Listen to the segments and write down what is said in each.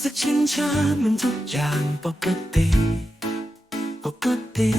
สึกชินชาเหมันทุกอย่างปกติ ปกติ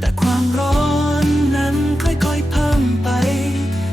แต่ความร้อนนั้นค่อยๆเพิ่มไป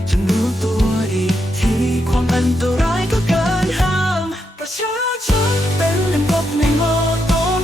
จนรู้ตัวอีกที ความอันตรายก็เกินห้ามประชาชนเป็นหนึ่งกบในหม้อต้ม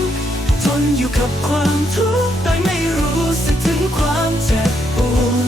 ทนอยู่กับความทุกข์โดยไม่รู้สึกถึงความเจ็บปวด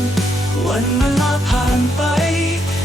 วันเวลาผ่านไป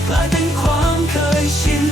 กลายเป็นความเคยชิน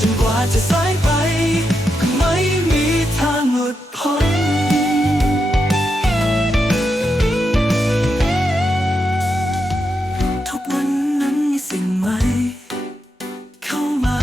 จนกว่าจะสายไป ก็ไม่มีทางหลุดพ้นทุกวันนั้นมีสิ่งใหม่ เข้ามา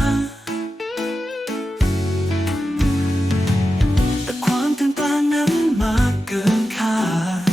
แต่ความตื่นตานั้นมากเกินคาด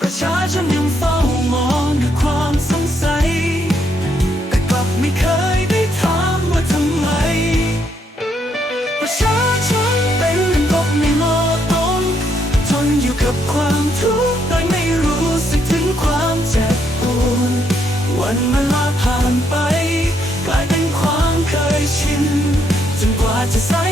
ประชาชนยังเฝ้า นอยู่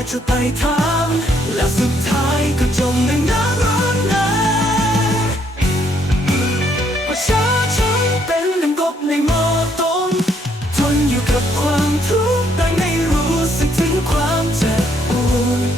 จะไปถามแล้วสุดท้ายก็จมในน้ำร้อนนั้นประชาชนเป็นดังกบในหม้อต้มทนอยู่กับความทุกข์แต่ไม่รู้สึกถึงความเจ็บปวด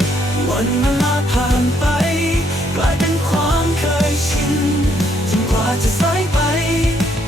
วันเวลาผ่านไป กลายเป็นความเคยชินจนกว่าจะสายไป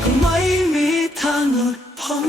ก็ไม่มีทางหลุดพ้น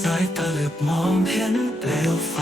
สายตาเหลือบมองเห็นเปลวไฟ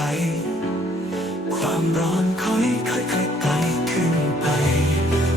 ความร้อนค่อยค่อยค่อยไปขึ้นไป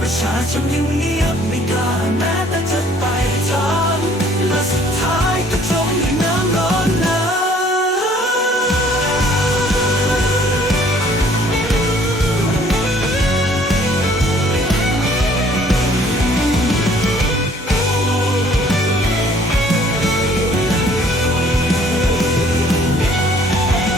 ประชาชนยังเงียบไม่กล้าแม้แต่จะไปจอมและสุด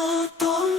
กบไม่งอต้น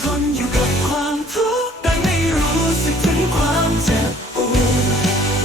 ทนอยู่กับความทุกข์แต่ไม่รู้สึกถึงความเจ็บปวด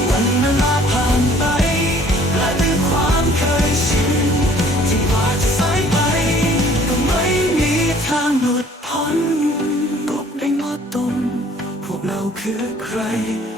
วันเวลาผ่านไปกลายเป็นความเคยชินที่กว่าจะสายไปก็ไม่มีทางหลุดพ้นกบได้งอต้นพวกเราคือใคร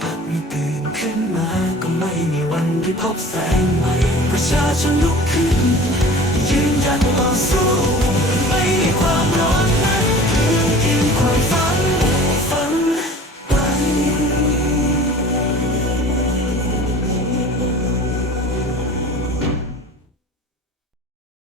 หากมีตื่นขึ้นมาก็ไม่มีวันได้พบแสงใหม่ประชาชนลุกขึ้นยืนยันต่อสู้